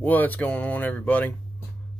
What's going on, everybody?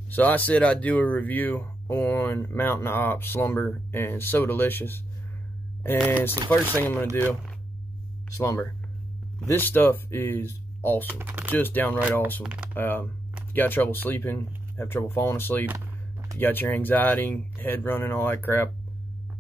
So I said I'd do a review on Mountain Ops Slumber and Sodalicious. And so the first thing I'm going to do, Slumber. This stuff is awesome. Just downright awesome. Um, you got trouble sleeping, have trouble falling asleep, you got your anxiety, head running, all that crap,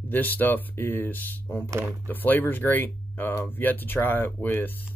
this stuff is on point. The flavor's great. Uh, I've yet to try it with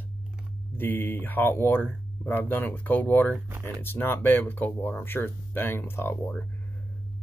the hot water but I've done it with cold water, and it's not bad with cold water. I'm sure it's banging with hot water.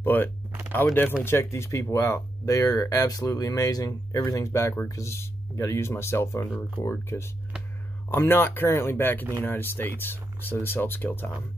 But I would definitely check these people out. They are absolutely amazing. Everything's backward because I got to use my cell phone to record because I'm not currently back in the United States, so this helps kill time.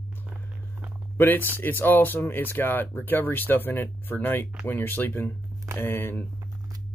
But it's it's awesome. It's got recovery stuff in it for night when you're sleeping, and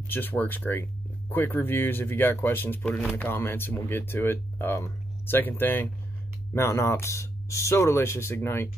just works great. Quick reviews. If you got questions, put it in the comments, and we'll get to it. Um, second thing Mountain Ops. Sodalicious, Ignite.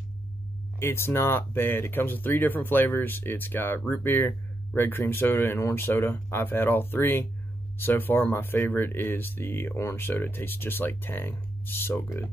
It's not bad. It comes with three different flavors. It's got root beer, red cream soda, and orange soda. I've had all three. So far, my favorite is the orange soda. It tastes just like Tang. So good.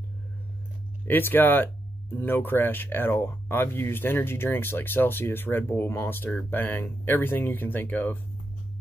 It's got no crash at all. I've used energy drinks like Celsius, Red Bull, Monster, Bang, everything you can think of.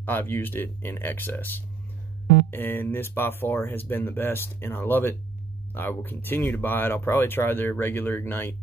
I've used it in excess. And this by far has been the best, and I love it. I will continue to buy it. I'll probably try their regular Ignite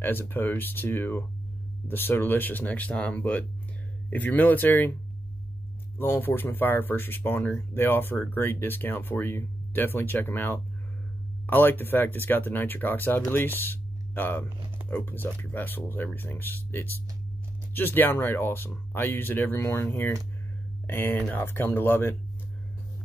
as opposed to the Sodalicious next time. But if you're military, law enforcement, fire, first responder, they offer a great discount for you. Definitely check them out. I like the fact it's got the nitric oxide release. Um, opens up your vessels, everything's, it's just downright awesome. I use it every morning here, and I've come to love it.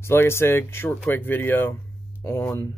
So like I said, short, quick video on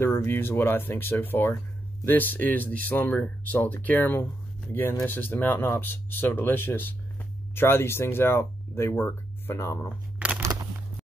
the reviews of what I think so far. This is the Slumber Salted Caramel. Again, this is the Mountain Ops Sodalicious. Try these things out. They work phenomenal.